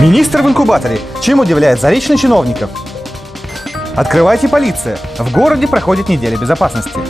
Министр в инкубаторе. Чем удивляет заречный чиновников? Открывайте полиция. В городе проходит неделя безопасности.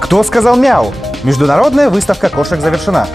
Кто сказал мяу? Международная выставка кошек завершена.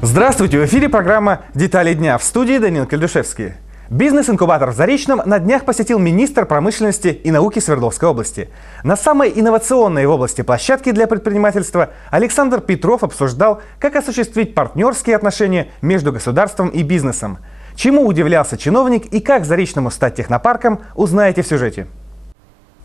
Здравствуйте! В эфире программа «Детали дня» в студии Данил Кальдушевский. Бизнес-инкубатор в Заречном на днях посетил министр промышленности и науки Свердловской области. На самой инновационной в области площадке для предпринимательства Александр Петров обсуждал, как осуществить партнерские отношения между государством и бизнесом. Чему удивлялся чиновник и как Заречному стать технопарком, узнаете в сюжете.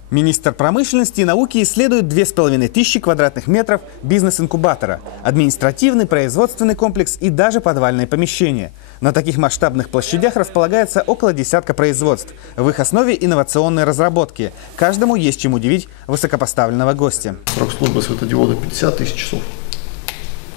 Министр промышленности и науки исследует 2500 квадратных метров бизнес-инкубатора, административный, производственный комплекс и даже подвальные помещения. На таких масштабных площадях располагается около десятка производств. В их основе инновационные разработки. Каждому есть чем удивить высокопоставленного гостя. Срок службы светодиода 50 тысяч часов.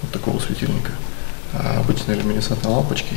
Вот такого светильника. А обычные люминесцентные лампочки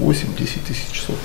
8-10 тысяч часов.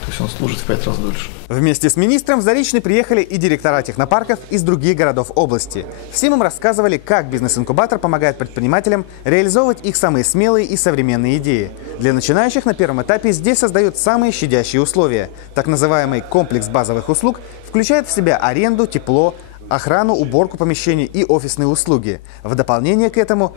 То есть он служит в пять раз дольше. Вместе с министром в Заречный приехали и директора технопарков из других городов области. Всем им рассказывали, как бизнес-инкубатор помогает предпринимателям реализовывать их самые смелые и современные идеи. Для начинающих на первом этапе здесь создают самые щадящие условия. Так называемый комплекс базовых услуг включает в себя аренду, тепло, охрану, уборку помещений и офисные услуги. В дополнение к этому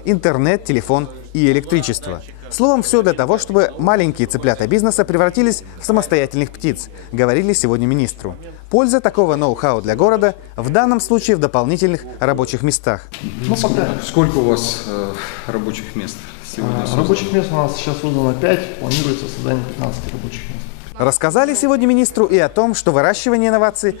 интернет, телефон и электричество. Словом, все для того, чтобы маленькие цыплята бизнеса превратились в самостоятельных птиц, говорили сегодня министру. Польза такого ноу-хау для города в данном случае в дополнительных рабочих местах. Ну, пока. Сколько у вас э, рабочих мест сегодня? А, рабочих мест у нас сейчас создано 5, планируется создание 15 рабочих мест. Рассказали сегодня министру и о том, что выращивание инноваций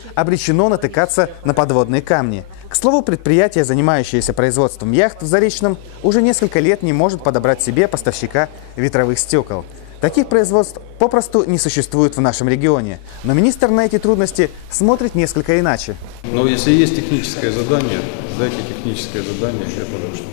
обречено натыкаться на подводные камни. К слову, предприятие, занимающееся производством яхт в Заречном, уже несколько лет не может подобрать себе поставщика ветровых стекол. Таких производств попросту не существует в нашем регионе. Но министр на эти трудности смотрит несколько иначе. Но если есть техническое задание, дайте техническое задание, я думаю, что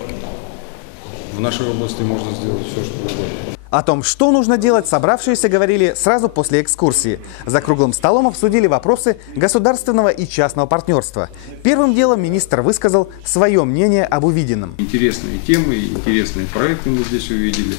в нашей области можно сделать все, что угодно. О том, что нужно делать, собравшиеся говорили сразу после экскурсии. За круглым столом обсудили вопросы государственного и частного партнерства. Первым делом министр высказал свое мнение об увиденном. Интересные темы, интересные проекты мы здесь увидели.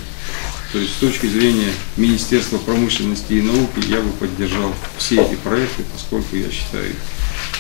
То есть с точки зрения Министерства промышленности и науки я бы поддержал все эти проекты, поскольку я считаю их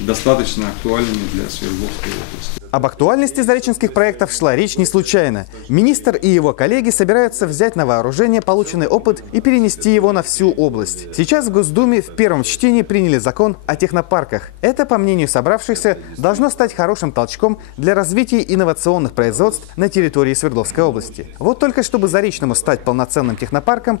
достаточно актуальными для Свердловской области. Об актуальности зареченских проектов шла речь не случайно. Министр и его коллеги собираются взять на вооружение полученный опыт и перенести его на всю область. Сейчас в Госдуме в первом чтении приняли закон о технопарках. Это, по мнению собравшихся, должно стать хорошим толчком для развития инновационных производств на территории Свердловской области. Вот только чтобы Заречному стать полноценным технопарком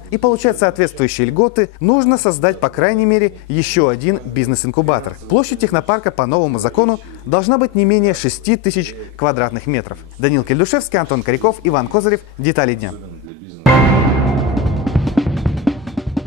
и получать соответствующие льготы, нужно создать, по крайней мере, еще один бизнес-инкубатор. Площадь технопарка по новому закону должна быть не менее 6 тысяч квадратных метров. Данил Кельдушевский, Антон Коряков, Иван Козырев. Детали дня.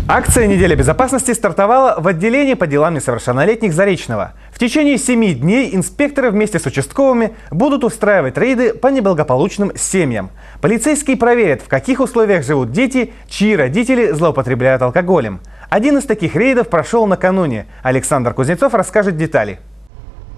Акция «Неделя безопасности» стартовала в отделении по делам несовершеннолетних Заречного. В течение семи дней инспекторы вместе с участковыми будут устраивать рейды по неблагополучным семьям. Полицейские проверят, в каких условиях живут дети, чьи родители злоупотребляют алкоголем. Один из таких рейдов прошел накануне. Александр Кузнецов расскажет детали.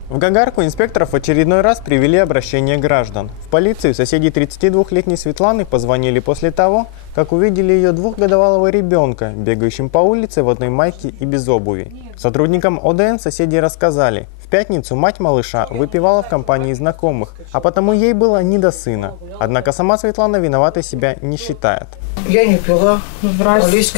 В Гагарку инспекторов в очередной раз привели обращение граждан. В полицию соседи 32-летней Светланы позвонили после того, как увидели ее двухгодовалого ребенка, бегающим по улице в одной майке и без обуви. Сотрудникам ОДН соседи рассказали, в пятницу мать малыша выпивала в компании знакомых, а потому ей было не до сына. Однако сама Светлана виноватой себя не считает. Я не пила, Здрасте. Олеська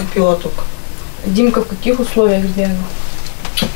пила только. Димка в каких условиях бегал?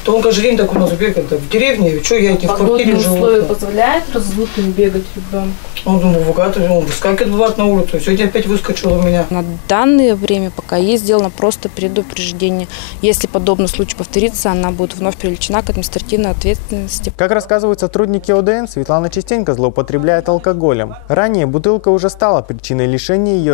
То он каждый день так у нас бегает, в деревне, что я эти в квартире Погодные условия живу. позволяют раздутым бегать ребенку? Он думал, выкатывает, он выскакивает бывает на улицу. Сегодня опять выскочил у меня. На данное время пока есть сделано просто предупреждение. Если подобный случай повторится, она будет вновь привлечена к административной ответственности. Как рассказывают сотрудники ОДН, Светлана частенько злоупотребляет алкоголем. Ранее бутылка уже стала причиной лишения ее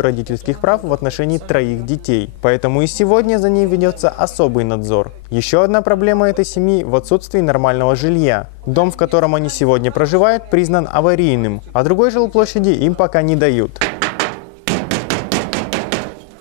родительских прав в отношении троих детей. Поэтому и сегодня за ней ведется особый надзор. Еще одна проблема этой семьи в отсутствии нормального жилья. Дом, в котором они сегодня проживают, признан аварийным, а другой жилплощади им пока не дают.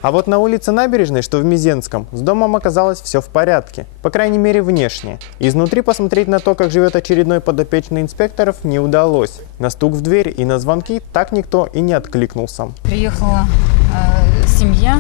А вот на улице Набережной, что в Мизенском, с домом оказалось все в порядке. По крайней мере, внешне. Изнутри посмотреть на то, как живет очередной подопечный инспекторов, не удалось. На стук в дверь и на звонки так никто и не откликнулся. Приехала э, семья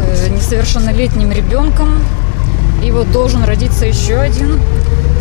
э, несовершеннолетним ребенком. И вот должен родиться еще один.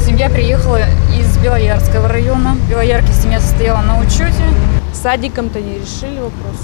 Семья приехала из Белоярского района. В Белоярке семья состояла на учете. Садиком-то не решили вопрос.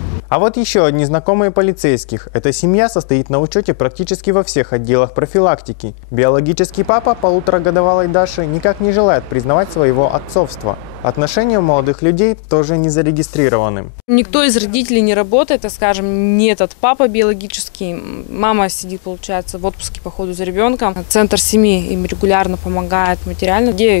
А вот еще одни знакомые полицейских. Эта семья состоит на учете практически во всех отделах профилактики. Биологический папа полуторагодовалой Даши никак не желает признавать своего отцовства. Отношения у молодых людей тоже не зарегистрированы. Никто из родителей не работает, так скажем, не этот папа биологический. Мама сидит, получается, в отпуске по ходу за ребенком. Центр семьи им регулярно помогает материально. Где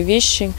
вещи,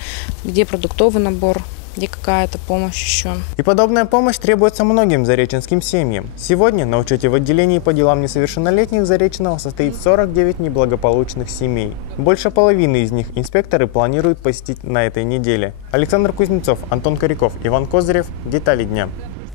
где продуктовый набор, где какая-то помощь еще. И подобная помощь требуется многим зареченским семьям. Сегодня на учете в отделении по делам несовершеннолетних Заречного состоит 49 неблагополучных семей. Больше половины из них инспекторы планируют посетить на этой неделе. Александр Кузнецов, Антон Коряков, Иван Козырев. Детали дня.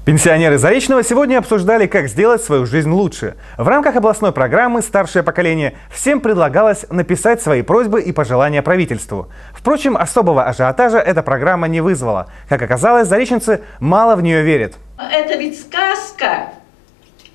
Пенсионеры Заречного сегодня обсуждали, как сделать свою жизнь лучше. В рамках областной программы «Старшее поколение» всем предлагалось написать свои просьбы и пожелания правительству. Впрочем, особого ажиотажа эта программа не вызвала. Как оказалось, зареченцы мало в нее верят. Это ведь сказка.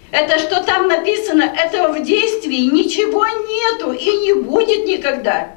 Это что там написано, этого в действии ничего нету и не будет никогда.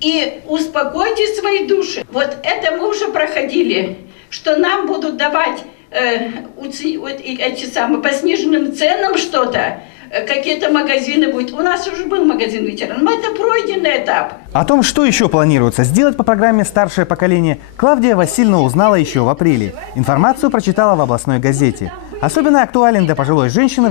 И успокойте свои души. Вот это мы уже проходили, что нам будут давать эти самые по сниженным ценам что-то, э, какие-то магазины будут. У нас уже был магазин ветеран, но это пройденный этап. О том, что еще планируется сделать по программе «Старшее поколение», Клавдия Васильевна узнала еще в апреле. Информацию прочитала в областной газете. Особенно актуален для пожилой женщины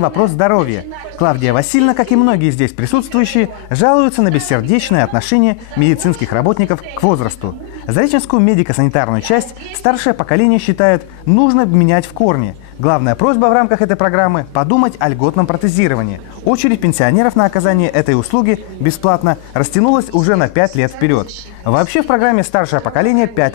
вопрос здоровья. Клавдия Васильевна, как и многие здесь присутствующие, жалуются на бессердечное отношение медицинских работников к возрасту. Зареченскую медико-санитарную часть старшее поколение считает, нужно менять в корне. Главная просьба в рамках этой программы – подумать о льготном протезировании. Очередь пенсионеров на оказание этой услуги бесплатно растянулась уже на 5 лет вперед. Вообще в программе «Старшее поколение» 5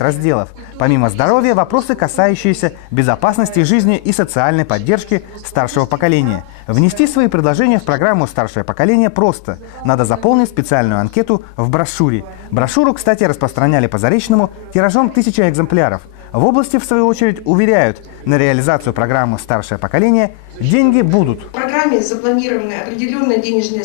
разделов. Помимо здоровья, вопросы, касающиеся безопасности жизни и социальной поддержки старшего поколения. Внести свои предложения в программу «Старшее поколение» просто. Надо заполнить специальную анкету в брошюре. Брошюру, кстати, распространяли по Заречному тиражом тысяча экземпляров. В области, в свою очередь, уверяют, на реализацию программы «Старшее поколение» деньги будут. В программе запланированы определенные денежные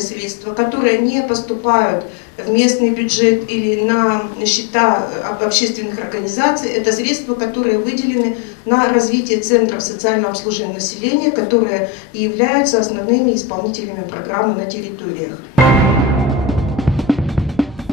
средства, которые не поступают в местный бюджет или на счета об- общественных организаций. Это средства, которые выделены на развитие центров социального обслуживания населения, которые и являются основными исполнителями программы на территориях.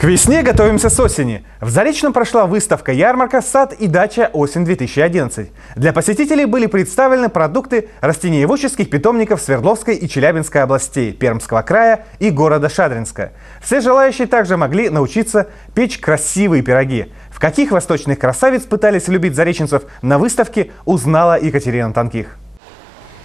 Весне готовимся с осени. В Заречном прошла выставка-ярмарка «Сад и дача. Осень-2011». Для посетителей были представлены продукты растениеводческих питомников Свердловской и Челябинской областей, Пермского края и города Шадринска. Все желающие также могли научиться печь красивые пироги. В каких восточных красавиц пытались влюбить зареченцев на выставке, узнала Екатерина Танких.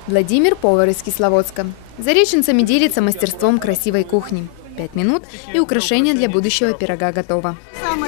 Владимир – повар из Кисловодска. Зареченцами делится мастерством красивой кухни. Пять минут и украшение для будущего пирога готово.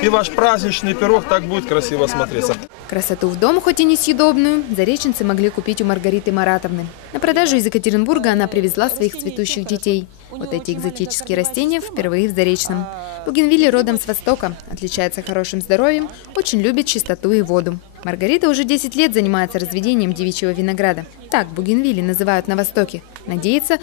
И ваш праздничный пирог так будет красиво смотреться. Красоту в дом, хоть и несъедобную, зареченцы могли купить у Маргариты Маратовны. На продажу из Екатеринбурга она привезла своих цветущих детей. Вот эти экзотические растения впервые в Заречном. Бугенвилли родом с Востока, отличается хорошим здоровьем, очень любит чистоту и воду. Маргарита уже 10 лет занимается разведением девичьего винограда. Так бугенвилли называют на Востоке. Надеется,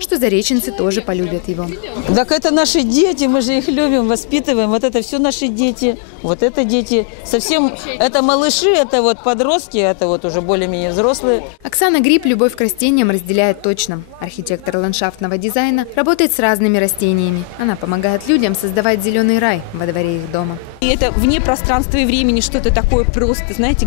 что зареченцы тоже полюбят его. Так это наши дети, мы же их любим, воспитываем. Вот это все наши дети, вот это дети. Совсем, это малыши, это вот подростки, это вот уже более-менее взрослые. Оксана Гриб любовь к растениям разделяет точно. Архитектор ландшафтного дизайна работает с разными растениями. Она помогает людям создавать зеленый рай во дворе их дома. И это вне пространства и времени что-то такое просто, знаете,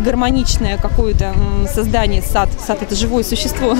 гармоничное какое-то создание, сад. Сад – это живое существо.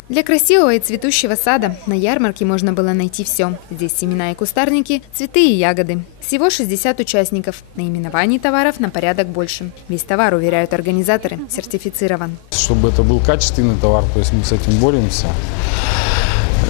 Для красивого и цветущего сада на ярмарке можно было найти все. Здесь семена и кустарники, цветы и ягоды. Всего 60 участников. Наименований товаров на порядок больше. Весь товар, уверяют организаторы, сертифицирован. Чтобы это был качественный товар, то есть мы с этим боремся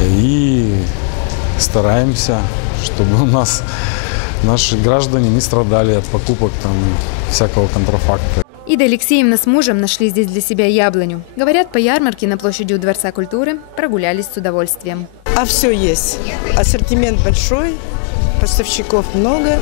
и стараемся, чтобы у нас наши граждане не страдали от покупок там всякого контрафакта. Ида Алексеевна с мужем нашли здесь для себя яблоню. Говорят, по ярмарке на площади у Дворца культуры прогулялись с удовольствием. А все есть. Ассортимент большой, поставщиков много.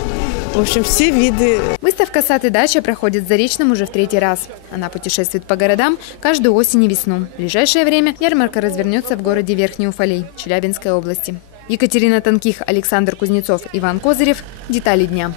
В общем, все виды. Выставка «Сад и дача» проходит в Заречном уже в третий раз. Она путешествует по городам каждую осень и весну. В ближайшее время ярмарка развернется в городе Верхний Уфалей, Челябинской области. Екатерина Танких, Александр Кузнецов, Иван Козырев. Детали дня.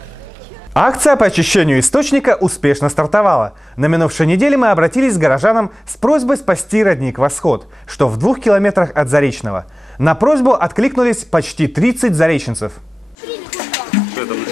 Акция по очищению источника успешно стартовала. На минувшей неделе мы обратились к горожанам с просьбой спасти родник «Восход», что в двух километрах от Заречного. На просьбу откликнулись почти 30 зареченцев.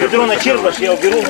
Петрона Черваш я уберу.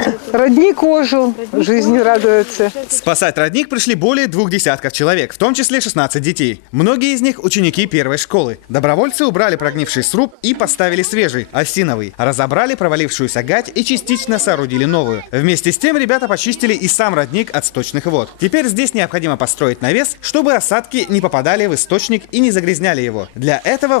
Родник ожил, жизнью радуется. Спасать родник пришли более двух десятков человек, в том числе 16 детей. Многие из них ученики первой школы. Добровольцы убрали прогнивший сруб и поставили свежий, осиновый. Разобрали провалившуюся гать и частично соорудили новую. Вместе с тем ребята почистили и сам родник от сточных вод. Теперь здесь необходимо построить навес, чтобы осадки не попадали в источник и не загрязняли его. Для этого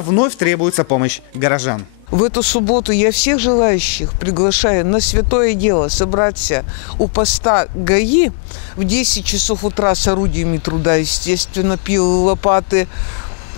вновь требуется помощь горожан. В эту субботу я всех желающих приглашаю на святое дело собраться у поста ГАИ в 10 часов утра с орудиями труда, естественно, пилы, лопаты,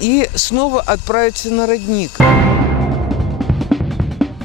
и снова отправиться на родник.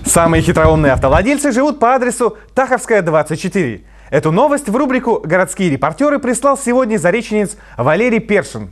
Самые хитроумные автовладельцы живут по адресу Таховская, 24. Эту новость в рубрику «Городские репортеры» прислал сегодня зареченец Валерий Першин.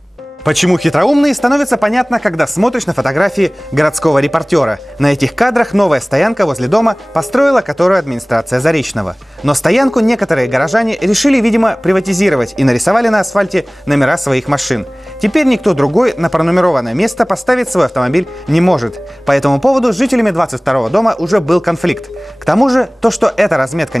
Почему хитроумные, становится понятно, когда смотришь на фотографии городского репортера. На этих кадрах новая стоянка возле дома построила которую администрация Заречного. Но стоянку некоторые горожане решили, видимо, приватизировать и нарисовали на асфальте номера своих машин. Теперь никто другой на пронумерованное место поставить свой автомобиль не может. По этому поводу с жителями 22 дома уже был конфликт. К тому же, то, что эта разметка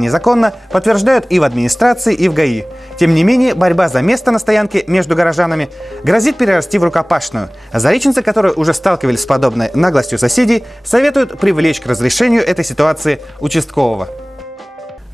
незаконна, подтверждают и в администрации, и в ГАИ. Тем не менее, борьба за место на стоянке между горожанами грозит перерасти в рукопашную. Зареченцы, которые уже сталкивались с подобной наглостью соседей, советуют привлечь к разрешению этой ситуации участкового.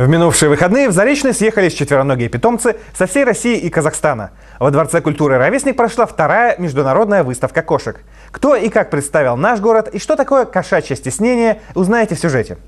В минувшие выходные в Заречный съехались четвероногие питомцы со всей России и Казахстана. Во Дворце культуры «Ровесник» прошла вторая международная выставка кошек. Кто и как представил наш город и что такое кошачье стеснение, узнаете в сюжете.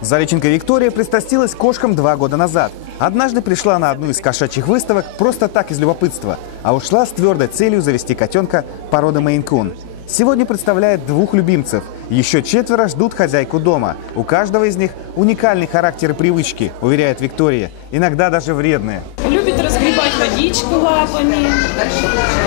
Зареченка Виктория пристрастилась кошкам два года назад. Однажды пришла на одну из кошачьих выставок просто так из любопытства, а ушла с твердой целью завести котенка породы Мейн-кун. Сегодня представляет двух любимцев. Еще четверо ждут хозяйку дома. У каждого из них уникальный характер и привычки, уверяет Виктория. Иногда даже вредные. Любит разгребать водичку лапами,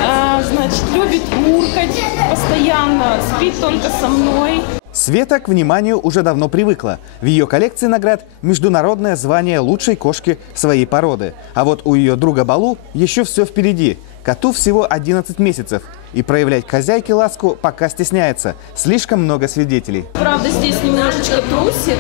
а, значит, любит муркать постоянно, спит только со мной. Света к вниманию уже давно привыкла. В ее коллекции наград международное звание лучшей кошки своей породы. А вот у ее друга Балу еще все впереди. Коту всего 11 месяцев. И проявлять хозяйке ласку пока стесняется. Слишком много свидетелей. Правда, здесь немножечко трусит,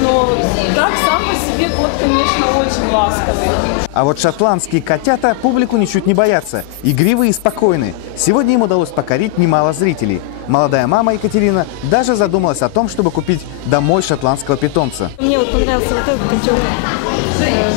но так сам по себе кот, конечно, очень ласковый. А вот шотландские котята публику ничуть не боятся. Игривые и спокойны. Сегодня им удалось покорить немало зрителей. Молодая мама Екатерина даже задумалась о том, чтобы купить домой шотландского питомца. Мне вот понравился вот этот котенок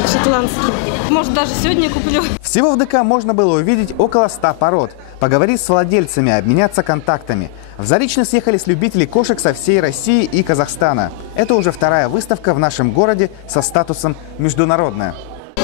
шотландский. Может, даже сегодня куплю. Всего в ДК можно было увидеть около 100 пород, поговорить с владельцами, обменяться контактами. В Заречный съехались любители кошек со всей России и Казахстана. Это уже вторая выставка в нашем городе со статусом «Международная».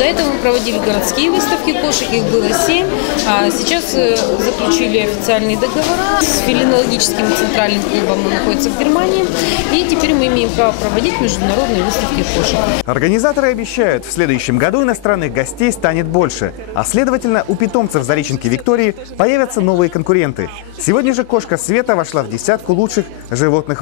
Этого мы проводили городские выставки кошек, их было семь. А сейчас э, заключили официальные договора с филинологическим центральным клубом, он находится в Германии. И теперь мы имеем право проводить международные выставки кошек. Организаторы обещают, в следующем году иностранных гостей станет больше, а следовательно у питомцев Зареченки Виктории появятся новые конкуренты. Сегодня же кошка Света вошла в десятку лучших животных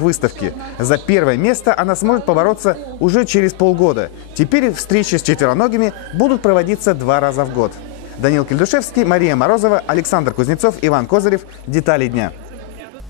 выставки. За первое место она сможет побороться уже через полгода. Теперь встречи с четвероногими будут проводиться два раза в год. Данил Кельдушевский, Мария Морозова, Александр Кузнецов, Иван Козырев. Детали дня.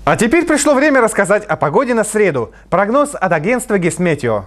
А теперь пришло время рассказать о погоде на среду. Прогноз от агентства Гесметео.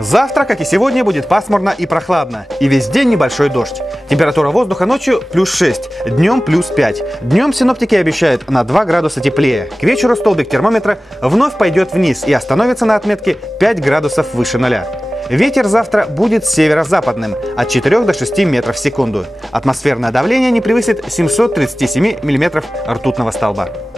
Завтра, как и сегодня, будет пасмурно и прохладно. И весь день небольшой дождь. Температура воздуха ночью плюс 6, днем плюс 5. Днем синоптики обещают на 2 градуса теплее. К вечеру столбик термометра вновь пойдет вниз и остановится на отметке 5 градусов выше нуля. Ветер завтра будет северо-западным от 4 до 6 метров в секунду. Атмосферное давление не превысит 737 миллиметров ртутного столба.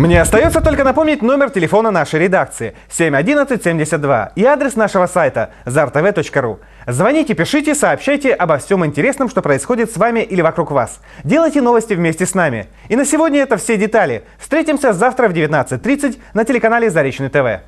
Мне остается только напомнить номер телефона нашей редакции 71172 и адрес нашего сайта zartv.ru. Звоните, пишите, сообщайте обо всем интересном, что происходит с вами или вокруг вас. Делайте новости вместе с нами. И на сегодня это все детали. Встретимся завтра в 19.30 на телеканале Заречный ТВ.